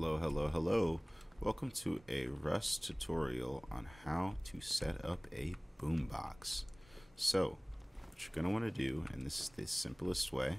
Hello, hello, hello. Welcome to a Rust tutorial on how to set up a boombox. So, what you're going to want to do, and this is the simplest way,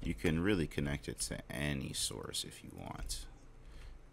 you can really connect it to any source if you want.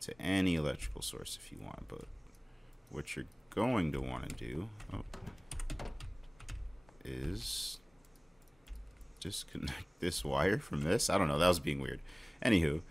To any electrical source if you want, but what you're going to want to do oh, is disconnect this wire from this. I don't know, that was being weird. Anywho,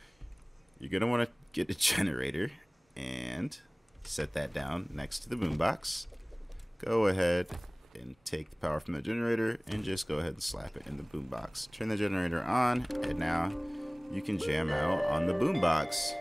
you're going to want to get a generator and set that down next to the boombox. Go ahead and take the power from the generator and just go ahead and slap it in the boombox. Turn the generator on and now you can jam out on the boombox.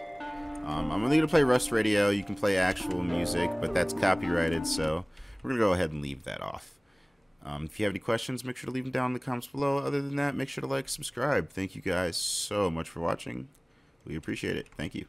Um, I'm only going to play Rust Radio. You can play actual music, but that's copyrighted, so we're going to go ahead and leave that off. Um, if you have any questions, make sure to leave them down in the comments below. Other than that, make sure to like, subscribe. Thank you guys so much for watching. We appreciate it. Thank you.